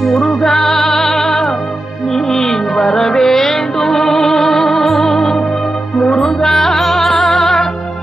முருகா நீ வர வேண்டும் முருகா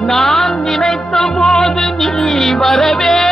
நான் நினைத்த போது நீ வர வேண்டும்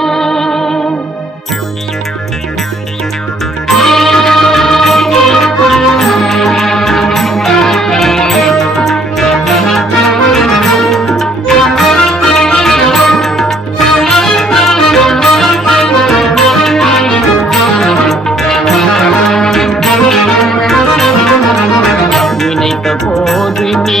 போது நீ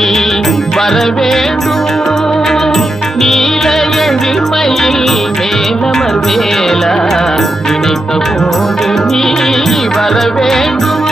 வர வேண்டும். நீல எதிர்மையில் மேலமர் வேலா நினைத்த போது நீ வர வேண்டும்.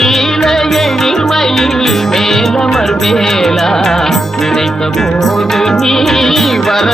நீல எதிர்மையில் மேலமர் வேலா நினைத்த போது நீ வர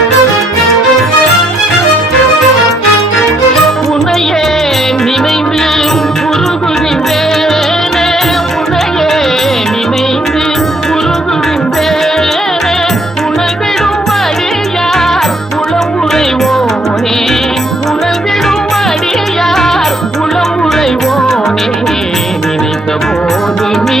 உளமுறைவோனே நினைத்த போது நீ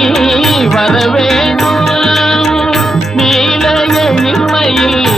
வர வேண்டும் நீல எழில்மையில்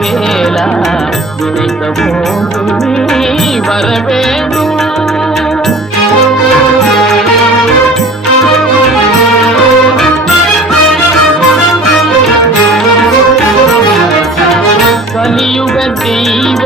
வேலா நினைத்த போது நீ கலியுக தெய்வம்